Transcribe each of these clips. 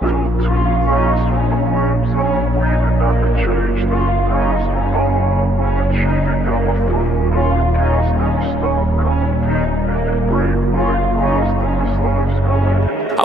was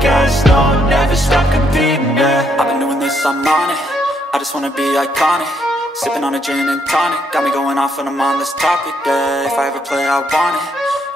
focused, no, never stop competing, yeah I've been doing this, I'm on it. I just wanna be iconic. Sipping on a gin and tonic. Got me going off on a mindless topic, yeah. If I ever play, I want it.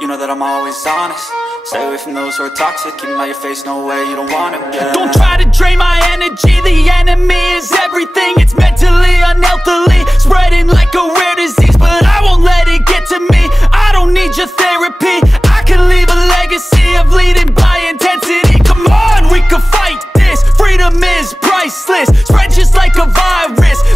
You know that I'm always honest. Stay away from those who are toxic. Keep out your face, no way, you don't want them, yeah. Don't try to drain my energy. The enemy is everything. It's mentally, unhealthily Spreading like a rare disease. But I won't let it get to me. I don't need your therapy.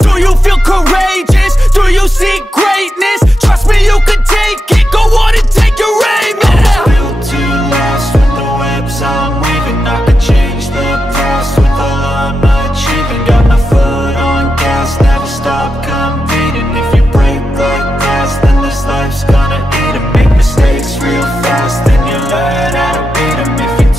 Do you feel courageous? Do you seek greatness? Trust me, you can take it